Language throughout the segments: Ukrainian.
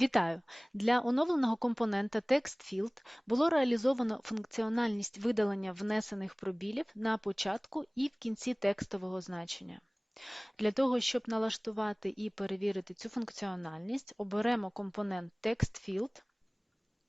Вітаю! Для оновленого компонента TextField було реалізовано функціональність видалення внесених пробілів на початку і в кінці текстового значення. Для того, щоб налаштувати і перевірити цю функціональність, оберемо компонент TextField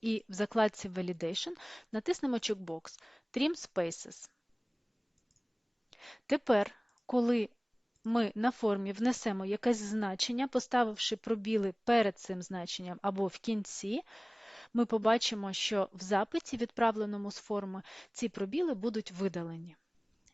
і в закладці Validation натиснемо чекбокс Trim Spaces. Тепер, коли ми на формі внесемо якесь значення, поставивши пробіли перед цим значенням або в кінці, ми побачимо, що в запиті, відправленому з форми, ці пробіли будуть видалені.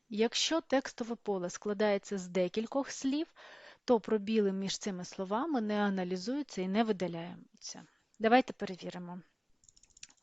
Якщо текстове поле складається з декількох слів, то пробіли між цими словами не аналізуються і не видаляються. Давайте перевіримо.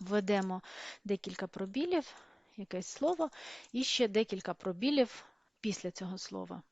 Введемо декілька пробілів, якесь слово, і ще декілька пробілів після цього слова.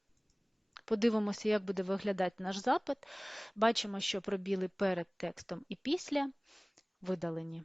Подивимося, як буде виглядати наш запит. Бачимо, що пробіли перед текстом і після видалені.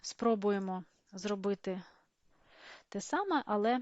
Спробуємо зробити те саме, але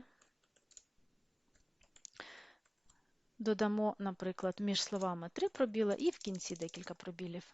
додамо, наприклад, між словами три пробіла і в кінці декілька пробілів.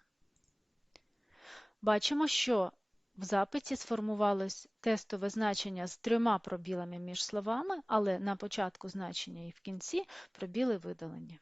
Бачимо, що в запиті сформувалось тестове значення з трьома пробілами між словами, але на початку значення і в кінці пробіли видалені.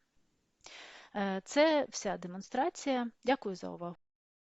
Е, це вся демонстрація. Дякую за увагу.